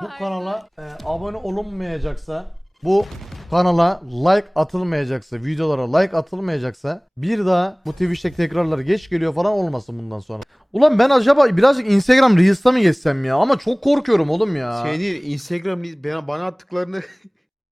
bu kanala e, abone olunmayacaksa bu kanala like atılmayacaksa videolara like atılmayacaksa bir daha bu Twitch'teki tekrarlar geç geliyor falan olmasın bundan sonra. Ulan ben acaba birazcık Instagram Reels'ta mı geçsem ya ama çok korkuyorum oğlum ya. Şey değil Instagram bana, bana attıklarını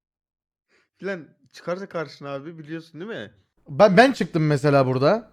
filan çıkarsa karşına abi biliyorsun değil mi? Ben ben çıktım mesela burada.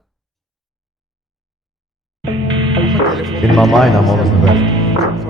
Benim ama aynı ama orası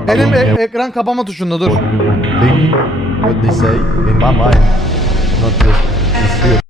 ben. Elim e- ekran kapama tuşunda dur. What they say in my mind. Not just spirit.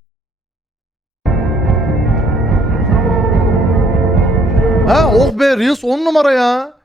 Ha oh be Reels 10 numara ya.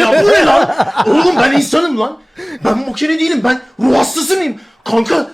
Ya. Bu ne lan? Oğlum ben insanım lan. Ben makine değilim. Ben ruh hastası mıyım? Kanka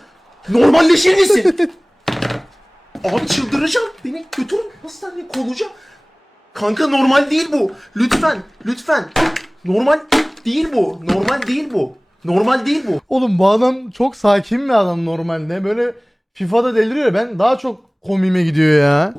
normalleşir misin? Abi çıldıracağım. Beni götürün hastaneye kovacağım. Kanka normal değil bu. Lütfen. Lütfen. Normal değil bu. Normal değil bu. Normal değil bu. Oğlum bu adam çok sakin bir adam normalde. Böyle FIFA'da deliriyor. Ben daha çok komiğime gidiyor ya.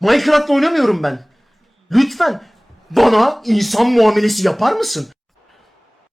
Minecraft oynamıyorum ben. Lütfen bana insan muamelesi yapar mısın?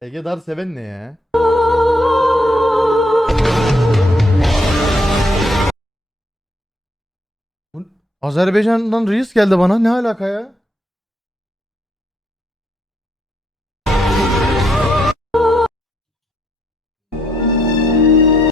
Ege Dar seven ne ya? Azerbaycan'dan reis geldi bana. Ne alaka ya?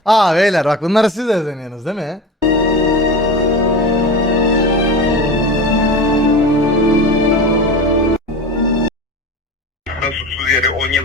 Aa beyler bak bunları siz de özeniyorsunuz değil mi?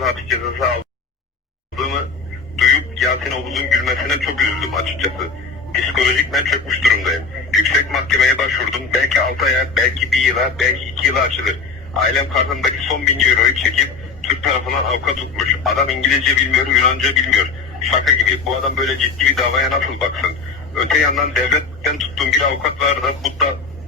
Hapis cezası aldığımı duyup Yasin Oğuz'un gülmesine çok üzüldüm açıkçası. Psikolojikmen çökmüş durumdayım. Yüksek mahkemeye başvurdum. Belki 6 aya, belki 1 yıla, belki 2 yıla açılır. Ailem kartımdaki son 1000 euroyu çekip Türk tarafından avukat tutmuş. Adam İngilizce bilmiyor, Yunanca bilmiyor. Şaka gibi. Bu adam böyle ciddi bir davaya nasıl baksın? Öte yandan devletten tuttuğum bir avukat var da bu da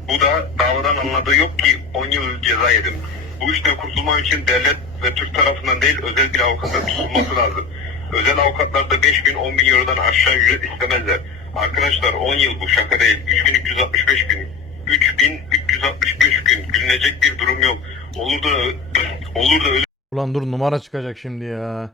bu da davadan anladığı yok ki 10 yıl ceza yedim. Bu işten kurtulmam için devlet ve Türk tarafından değil özel bir avukatın tutulması lazım. Özel avukatlar da 5 bin 10 bin eurodan aşağı ücret istemezler. Arkadaşlar 10 yıl bu şaka değil. 3365 gün. 3365 gün. Gülünecek bir durum yok. Olur da olur da Ulan dur numara çıkacak şimdi ya.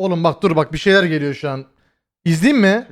Oğlum bak dur bak bir şeyler geliyor şu an. İzleyeyim mi?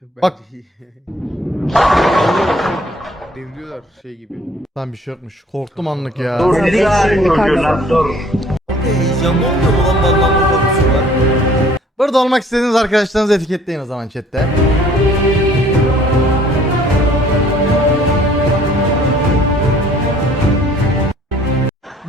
Bak. Devliyorlar şey gibi. Lan bir şey yokmuş. Korktum anlık ya. Heyecanlı olmuyor mu lan bu anlamda konuşuyorlar? Burada olmak istediğiniz arkadaşlarınızı etiketleyin o zaman chatte.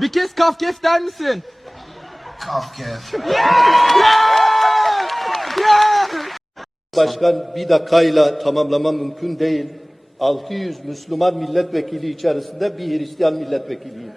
Bir kez kafkef der misin? Başkan bir dakikayla tamamlama mümkün değil. 600 Müslüman milletvekili içerisinde bir Hristiyan milletvekiliyim.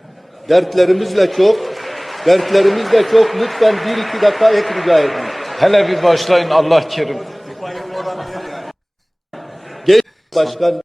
Dertlerimizle çok, dertlerimizle çok lütfen bir iki dakika ek rica edin. Hele bir başlayın Allah kerim. Başkan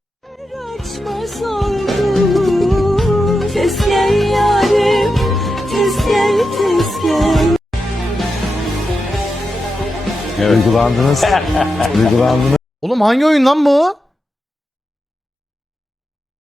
Duygulandınız. Duygulandınız. Oğlum hangi oyun lan bu?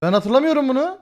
Ben hatırlamıyorum bunu.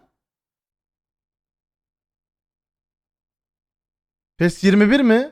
PES 21 mi?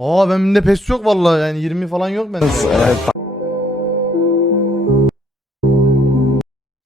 Aa bende PES yok vallahi yani 20 falan yok bende.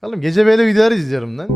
Oğlum gece böyle videolar izliyorum lan.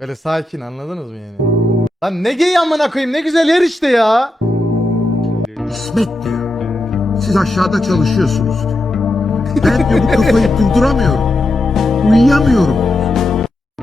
Böyle sakin anladınız mı yani? Lan ne gay amına koyayım ne güzel yer işte ya. İsmet diyor. Siz aşağıda çalışıyorsunuz diyor. Ben diyor bu kafayı durduramıyorum. Uyuyamıyorum.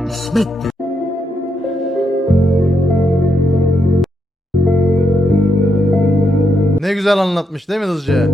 İsmet diyor. Ne güzel anlatmış değil mi hızlıca?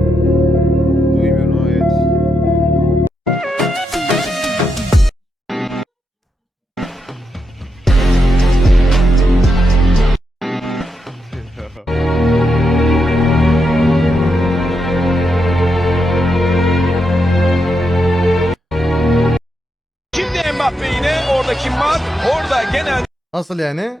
Nasıl yani?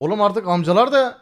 Oğlum artık amcalar da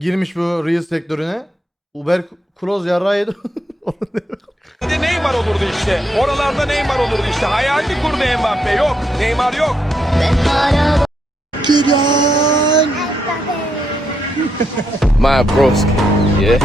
girmiş bu Reels sektörüne. Uber Kroz yarrağı yedi. Neymar olurdu işte. Oralarda Neymar olurdu işte. Hayalini kurdu Mbappe. Yok. Neymar yok. My broski. Yeah.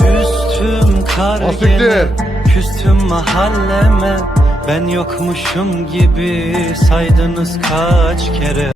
Üstüm kar Asiktir. Küstüm mahalleme Ben yokmuşum gibi Saydınız kaç kere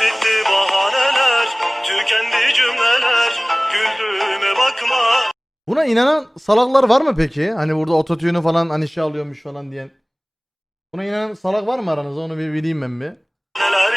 Bitti bahaneler Tükendi cümleler Güldüğüme bakma Buna inanan salaklar var mı peki? Hani burada ototune'u falan hani şey alıyormuş falan diyen. Buna inanan salak var mı aranızda? Onu bir bileyim ben bir. Neler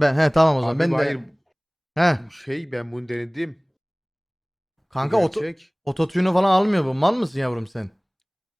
Ben he tamam o zaman. Abi ben hayır, de he şey ben bunu denedim. Kanka oto, gerçek. ototune'u falan almıyor bu. Mal mısın yavrum sen?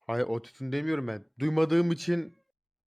Hayır ototune demiyorum ben. Duymadığım için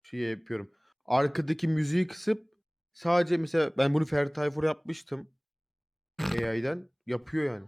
şey yapıyorum. Arkadaki müziği kısıp sadece mesela ben bunu Ferdi Tayfur yapmıştım. AI'den yapıyor yani.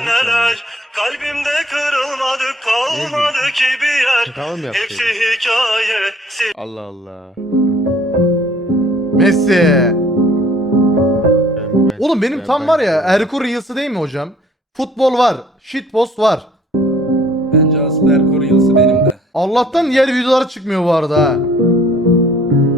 neler Kalbimde kırılmadı kalmadı ki bir yer mı Hepsi hikaye Allah Allah. Messi. Ben- ben- Oğlum benim ben- tam ben- var ya Erkur Reels'ı değil mi hocam? Futbol var. Shitpost var. Bence asıl Erkor yılısı benim de. Allah'tan diğer videolar çıkmıyor bu arada ha.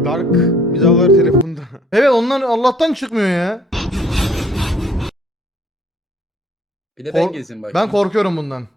Dark mizahlar telefonda. Evet onlar Allah'tan çıkmıyor ya. Bir de Kor- ben gezeyim bak. Ben korkuyorum bundan.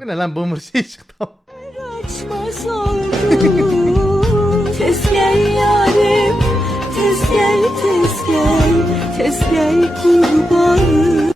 Bu ne lan boomer şey çıktı. Açmaz oldu gel Tez gel kurbanım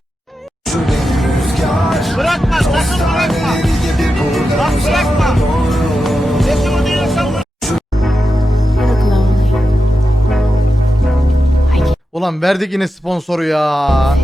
Ulan verdik yine sponsoru ya.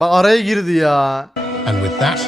Bak araya girdi ya. And with that,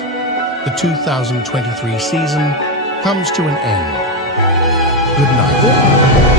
the 2023 season comes to an end. Good night.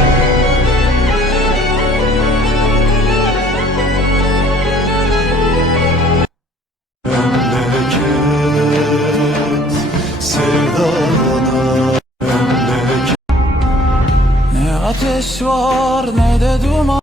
Ateş var ne de duman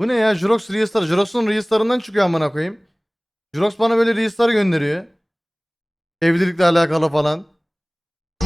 Bu ne ya? Jurox Reels'lar. Jurox'un Reels'larından çıkıyor amına koyayım. Jurox bana böyle Reels'lar gönderiyor. Evlilikle alakalı falan.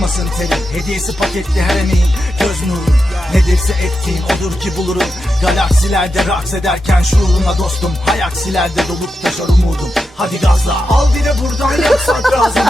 Masın teli hediyesi paketli her emeğin göz nuru Nedirse ettiğim odur ki bulurum Galaksilerde raks ederken şuurumla dostum Hayaksilerde dolup taşar umudum Hadi gazla al bir de buradan yapsak lazım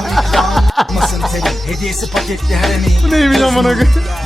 Masın teli hediyesi paketli her emeğin Bu neymiş amına?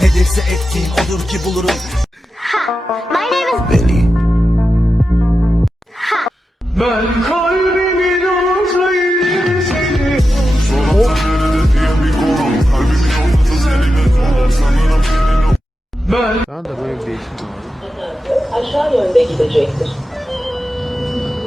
Nedirse ettiğim odur ki bulurum Sana da böyle bir değişim var. Aşağı yönde gidecektir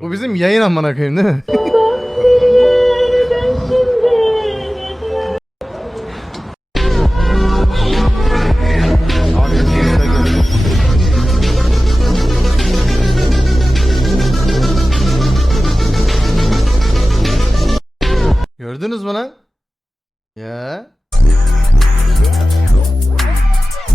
Bu bizim yayın amına koyayım değil mi?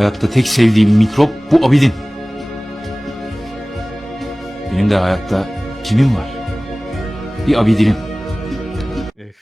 Hayatta tek sevdiğim mikrop bu abidin. Benim de hayatta kimim var? Bir abidinim. Ef.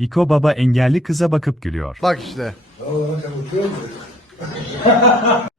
Hiko Baba engelli kıza bakıp gülüyor. Bak işte.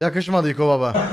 Yakışmadı İko baba.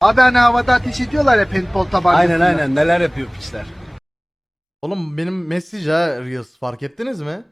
Abi hani havada ateş ediyorlar ya paintball tabancasıyla. Aynen aynen neler yapıyor piçler. Oğlum benim mesaj ha Reels fark ettiniz mi?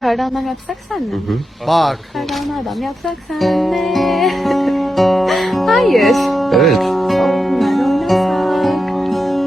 Kardan yapsak sen mi? Bak. Kardan adam yapsak sen mi? Hayır Evet. Oyunlar oynasak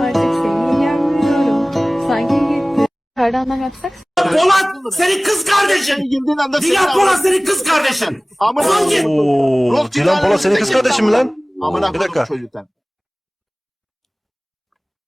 Artık seni yenmiyorum Sanki gitti Kardan adam yapsak Polat senin kız kardeşin. Dilan Polat senin kız kardeşin. Amına Hangi? Dilan Polat senin kız kardeşin mi lan? Amına Bir dakika. çocuktan.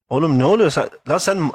Oğlum ne oluyor sen? Lan sen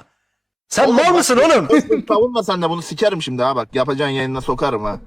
Sen mal mısın oğlum? Savunma sen de bunu sikerim şimdi ha bak. Yapacağın yayınına sokarım ha.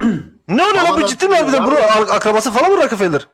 ne oluyor lan bu ciddi mi harbiden? Bunu akrabası falan mı Rockefeller?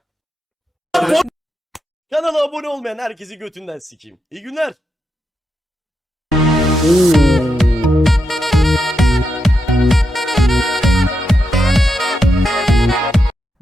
Kanala abone olmayan herkesi götünden sikeyim. İyi günler.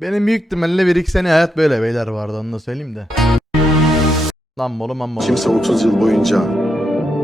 Benim büyük ihtimalle bir iki sene hayat böyle beyler vardı onu da söyleyeyim de. Lan molu man molu. Kimse 30 yıl boyunca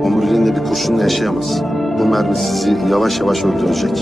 omuriliğinde bir kurşunla yaşayamaz. Bu mermi sizi yavaş yavaş öldürecek.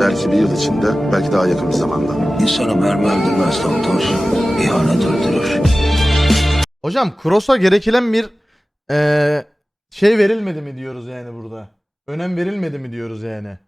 Belki bir yıl içinde, belki daha yakın bir zamanda. İnsanı mermi öldürmez doktor. İhanet öldürür. Hocam Cross'a gerekilen bir eee, şey verilmedi mi diyoruz yani burada. Önem verilmedi mi diyoruz yani.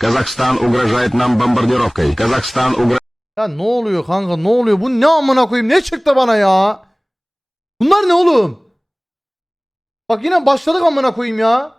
Казахстан угрожает нам бомбардировкой. Казахстан угрожает Ya ne oluyor kanka ne oluyor? Bu ne amına koyayım? Ne çıktı bana ya? Bunlar ne oğlum? Bak yine başladık amına koyayım ya.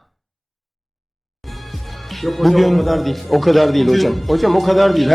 Bugün o kadar değil. O kadar değil hocam. Hocam o kadar değil.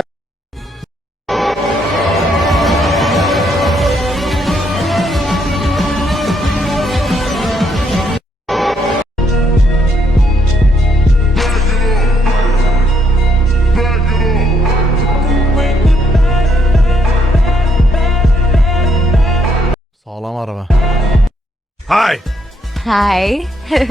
Hi.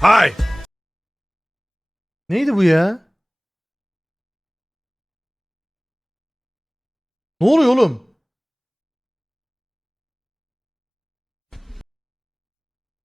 Hi. Neydi bu ya? Ne oluyor oğlum?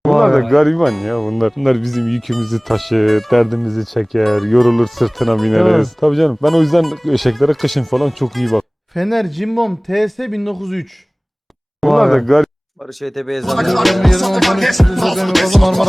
Bunlar da gariban ya bunlar. Bunlar bizim yükümüzü taşır, derdimizi çeker, yorulur sırtına bineriz. Tabii canım ben o yüzden eşeklere kışın falan çok iyi bak. Fener Cimbom TS 1903. Bunlar da gariban. Barış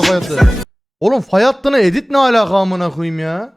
Fay Hattı. Oğlum fay hattına edit ne alaka amına koyayım ya?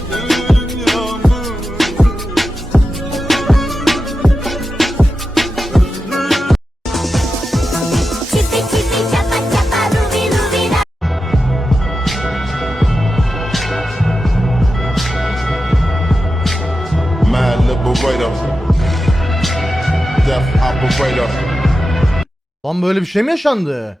Lan böyle bir şey mi yaşandı?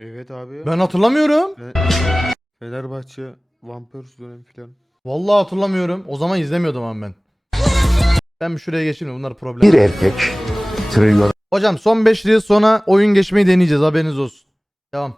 Evet abi. Ben hatırlamıyorum. Fenerbahçe Vampers dönemi falan. Vallahi hatırlamıyorum. O zaman izlemiyordum ama ben. Ben bir şuraya geçeyim de bunlar problem. erkek trilyon Hocam son 5 yıl sonra oyun geçmeyi deneyeceğiz haberiniz olsun. Devam.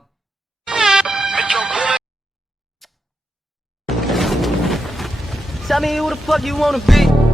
Tell me who the fuck you wanna be.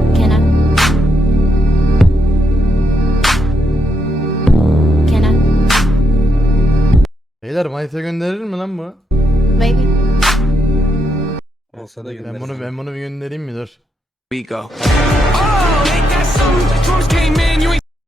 Beyler manita gönderir mi lan bu? Maybe. Olsa da Ben bunu ben bunu bir göndereyim mi dur. We go.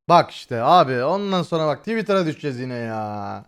Bak işte abi ondan sonra bak Twitter'a düşeceğiz yine ya.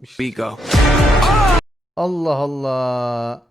We go. Allah Allah.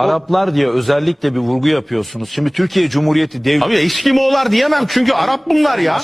Araplar diye özellikle bir vurgu yapıyorsunuz. Şimdi Türkiye Cumhuriyeti dev... Abi Eskimoğullar diyemem çünkü Arap bunlar ya.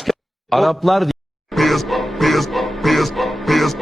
Araplar diye... Biz, biz, biz, biz,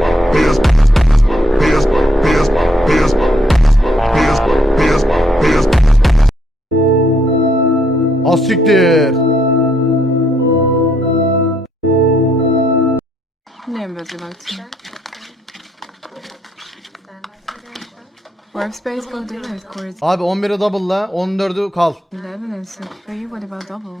bezivati? Workspace will do it, Corey. Abi 11'i double'la 14'ü kal. 11 is for you. What about double?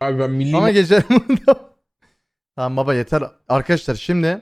Abi ben milli Ama geçelim. tamam baba yeter. Arkadaşlar şimdi